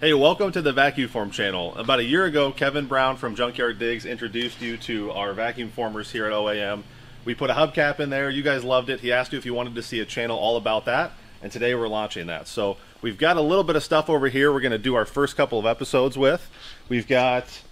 Hey, welcome to the Vacuform channel. About a year ago, Kevin Brown from Junkyard Digs introduced you to our vacuum formers here at OAM. We put a hubcap in there. You guys loved it. He asked you if you wanted to see a channel all about that, and today we're launching that. So we've got a little bit of stuff over here we're going to do our first couple of episodes with. We've got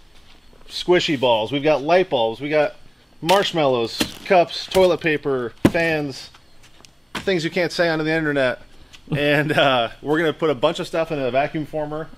squishy balls. We've got light bulbs. We got marshmallows, cups, toilet paper, fans, things you can't say on the internet. And uh, we're going to put a bunch of stuff in a vacuum former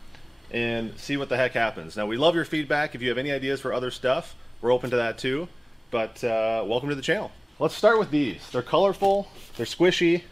and see what the heck happens. Now, we love your feedback. If you have any ideas for other stuff, we're open to that too. But uh, welcome to the channel. Let's start with these. They're colorful, they're squishy,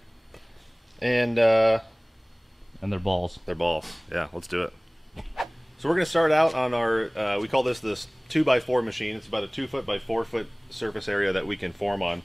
and uh, and their balls. they're balls. Yeah, let's do it. So we're going to start out on our, uh, we call this this 2 by 4 machine. It's about a 2 foot by 4 foot surface area that we can form on.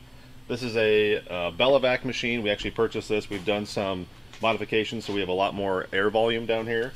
This is a uh, Belovac machine. We actually purchased this. We've done some modifications so we have a lot more air volume down here.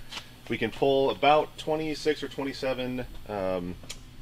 We can pull about 26 or 27 um,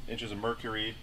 inches of mercury,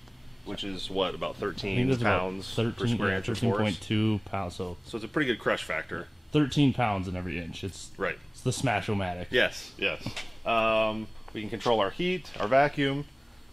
which is what, about I think 13 that's about pounds per square yeah, inch of force. 13.2 pounds. So So it's a pretty good crush factor. 13 pounds in every inch. It's Right. it's the Smash-O-Matic. Yes, yes. Um, we can control our heat, our vacuum.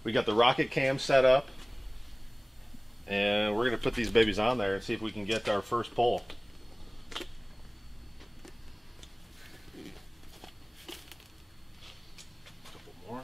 We got the rocket cam set up. And we're going to put these babies on there and see if we can get our first pull. Couple more.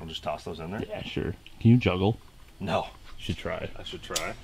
I'll just toss those in there. Yeah, sure. Can you juggle? No, You should try. I should try. Hey,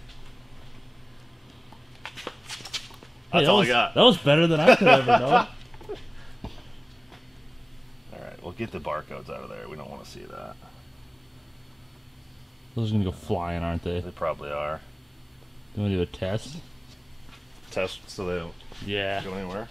That's that all was, I got. That was better than I could ever know. All right, we'll get the barcodes out of there. We don't want to see that. Those are gonna go flying, aren't they? They probably are. You wanna do a test? Test so they don't Yeah. go anywhere.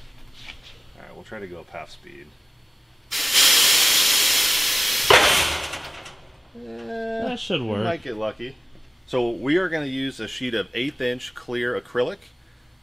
All right, we'll try to go up half speed. That should work. might get lucky. So we are going to use a sheet of eighth inch clear acrylic.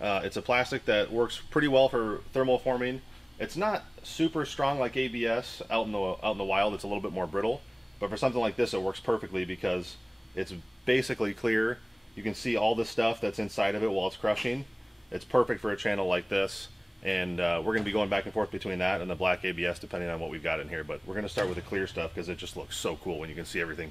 Uh, it's a plastic that works pretty well for thermal forming. It's not super strong like ABS out in the out in the wild. It's a little bit more brittle, but for something like this, it works perfectly because it's basically clear. You can see all the stuff that's inside of it while it's crushing. It's perfect for a channel like this, and uh, we're going to be going back and forth between that and the black ABS depending on what we've got in here. But we're going to start with the clear stuff because it just looks so cool when you can see everything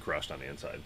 crushed on the inside.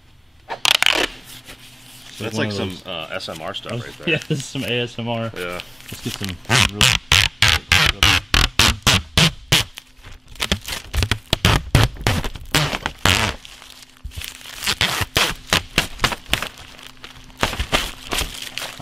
It's That's like some uh, SMR stuff right there. Yeah, this is some ASMR. Yeah. Let's get some. Real...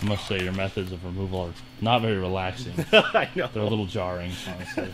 I must say, your methods of removal are not very relaxing. I know. They're a little jarring, honestly.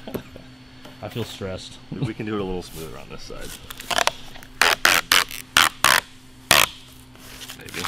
I feel stressed. We can do it a little smoother on this side. Maybe.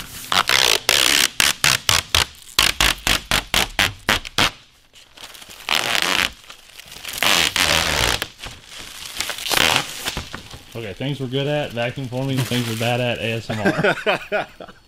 Okay, things we're good at vacuum forming, things we're bad at ASMR.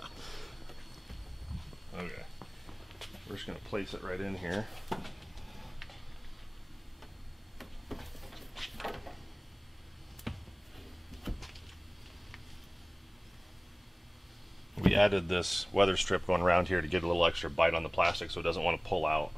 Okay. We're just gonna place it right in here. We added this weather strip going around here to get a little extra bite on the plastic so it doesn't want to pull out.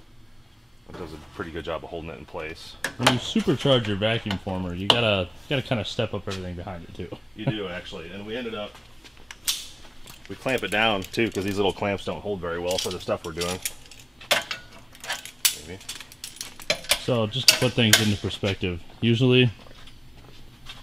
It does a pretty good job of holding it in place. when you supercharge your vacuum former, you gotta you gotta kind of step up everything behind it too. You do actually, and we ended up we clamp it down too because these little clamps don't hold very well for the stuff we're doing. Maybe. So just to put things into perspective, usually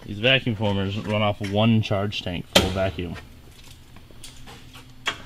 these vacuum formers run off one charge tank full of vacuum.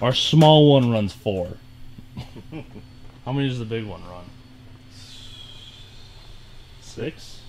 Our small one runs four. How many does the big one run? Six.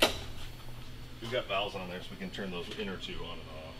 We've got valves on there, so we can turn those inner two on and off.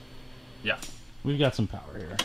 Yeah. We've got some power here.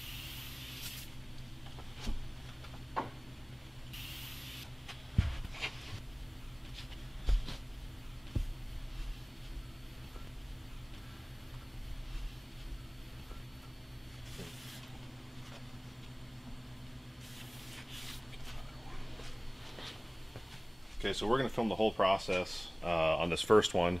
Okay, so we're going to film the whole process uh, on this first one.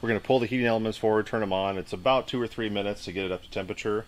We're going to pull the heating elements forward, turn them on. It's about two or three minutes to get it up to temperature.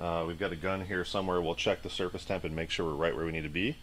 Uh, we've got a gun here somewhere. We'll check the surface temp and make sure we're right where we need to be.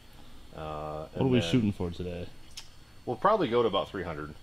Uh, What are we shooting for today? We'll probably go to about 300.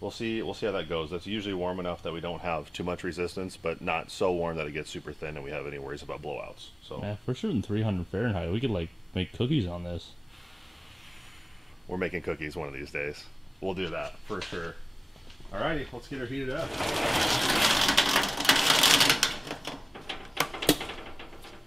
We'll see. We'll see how that goes. That's usually warm enough that we don't have too much resistance, but not so warm that it gets super thin and we have any worries about blowouts. So Yeah, if we're shooting 300 Fahrenheit, we could like make cookies on this. We're making cookies one of these days. We'll do that for sure. Alrighty, let's get her heated up.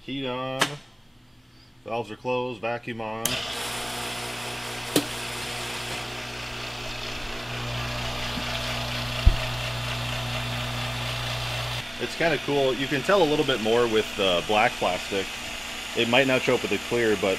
Heat on. Valves are closed. Vacuum on. It's kind of cool. You can tell a little bit more with the black plastic. It might not show up with the clear, but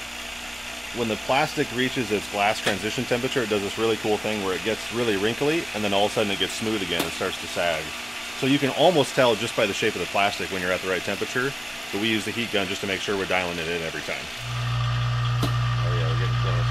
when the plastic reaches its glass transition temperature, it does this really cool thing where it gets really wrinkly and then all of a sudden it gets smooth again and starts to sag. So you can almost tell just by the shape of the plastic when you're at the right temperature. But we use the heat gun just to make sure we're dialing it in every time. Oh yeah, we're getting close.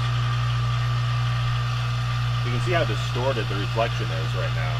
You can see how distorted the reflection is right now.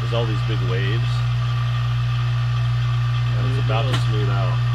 There's all these big waves. And it's about to smooth out.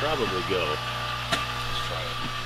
Probably go. Let's try it.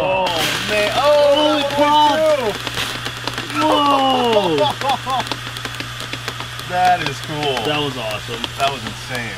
Oh man! Oh, Whoa! that is cool. That was awesome. That was insane.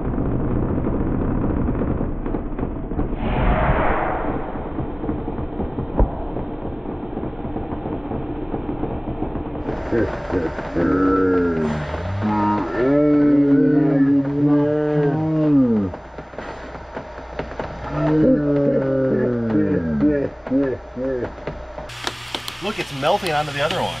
Look, it's melting onto the other one.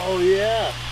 Oh yeah.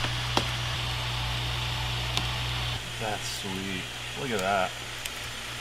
That's sweet. Look at that.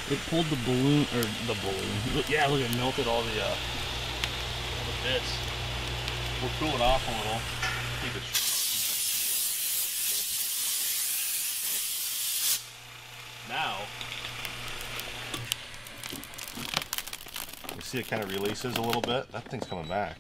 It pulled the balloon or the balloon. Yeah, look, it melted all the uh, all the bits. We'll cool it off a little. Keep it. Now, you see it kind of releases a little bit. That thing's coming back.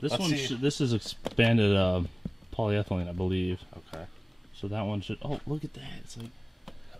This Let's one, should, this is expanded uh, polyethylene, I believe. So that one should. Oh, look at that! It's like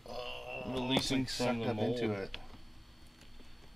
oh, Releasing it's from sucked the up into it.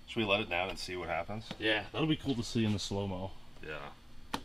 Should we let it down and see what happens? yeah, that'll be cool to see in the slow mo. Yeah.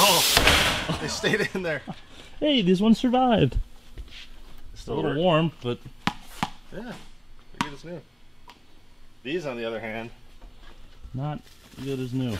Oh. oh, they stayed in there. Hey, this one survived. It's a little warm, but Yeah, good as new. These, on the other hand, not good as new.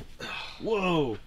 Whoa!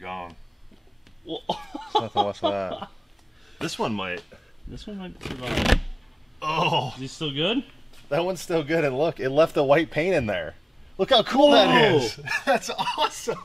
gone. Whoa. There's nothing left of that. This one might. This one might survive. Oh, Is he still good? that one's still good. And look, it left the white paint in there. Look how cool that Whoa. is. That's awesome.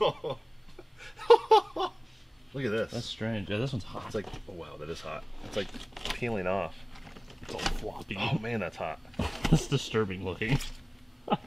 look at this. That's strange. Yeah, this one's hot. it's like, oh wow, that is hot. It's like peeling off. It's all floppy. Oh man, that's hot. That's disturbing looking.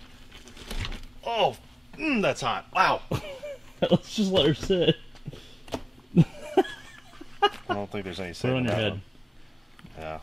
Oh, mm, that's hot. Wow. Let's just let her sit. I don't think there's any Put it on your head. one. Yeah,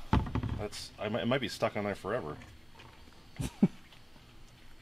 that's. I might, it might be stuck on there forever.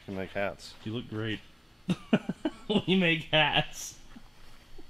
Can make hats. You look great. we make hats.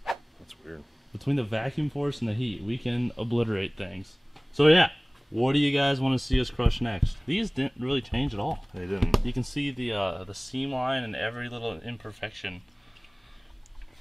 That's weird. Between the vacuum force and the heat, we can obliterate things. So yeah, what do you guys want to see us crush next? These didn't really change at all. They didn't. You can see the uh, the seam line and every little imperfection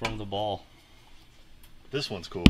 from the ball. This one's cool.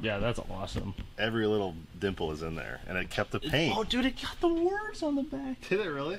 Yeah, that's awesome. Every little dimple is in there, and it kept the paint. Oh, dude, it got the words on the back. Did it really?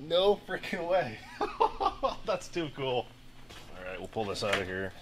No freaking way. That's too cool. All right, we'll pull this out of here.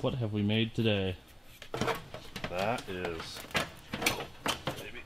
What have we made today? That is. Baby.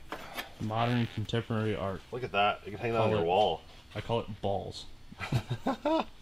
Modern contemporary art. Look at that. You can hang that on your it- wall. I call it balls.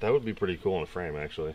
That would be pretty cool in a frame, actually.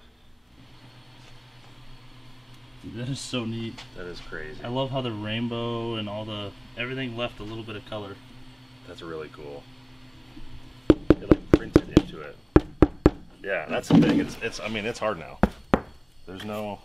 That is so neat. That is crazy. I love how the rainbow and all the everything left a little bit of color. That's really cool. It like printed into it. Yeah, that's the thing. It's it's. I mean, it's hard now. There's no.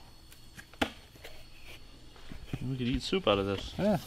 We could eat soup out of this. Yeah.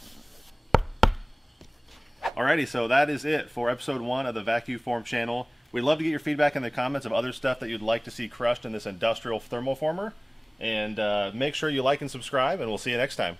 Alrighty, so that is it for episode one of the Vacuform channel. We'd love to get your feedback in the comments of other stuff that you'd like to see crushed in this industrial thermoformer. And uh, make sure you like and subscribe, and we'll see you next time.